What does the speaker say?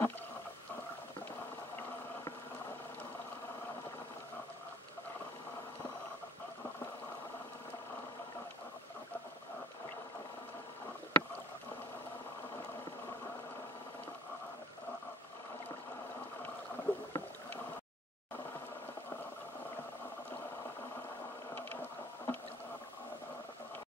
어.